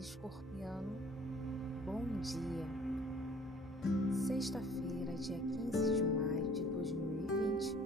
escorpiano, bom dia. Sexta-feira, dia 15 de maio de 2020.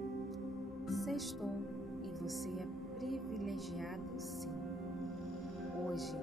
Sextou e você é privilegiado sim. Hoje,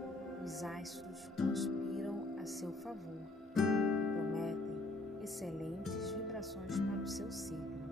os astros conspiram a seu favor e prometem excelentes vibrações para o seu signo.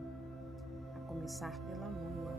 A começar pela lua,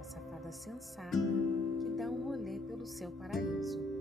essa fada sensata que dá um rolê pelo seu paraíso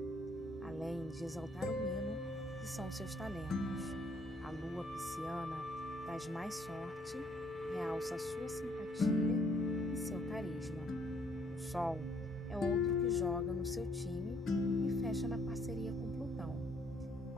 de exaltar o hino que são seus talentos a lua pisciana traz mais sorte, realça sua simpatia e seu carisma. O sol é outro que joga no seu time e fecha na parceria com Plutão,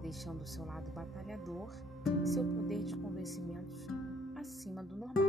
deixando seu lado batalhador e seu poder de convencimentos acima do normal.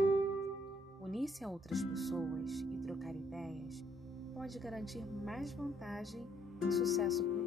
Unir-se a outras pessoas e trocar ideias pode garantir mais vantagem e sucesso para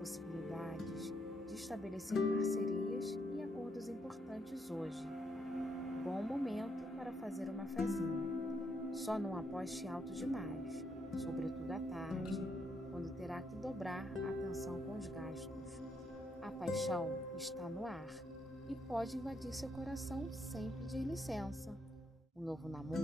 possibilidades de estabelecer parcerias e acordos importantes hoje. Bom momento para fazer uma fezinha. Só não aposte alto demais, sobretudo à tarde, quando terá que dobrar a atenção com os gastos. A paixão está no ar e pode invadir seu coração sem pedir licença. O novo namoro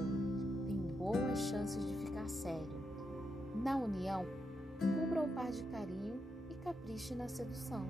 tem boas chances de ficar sério. Na união, cubra o par de carinho capriche na sedução.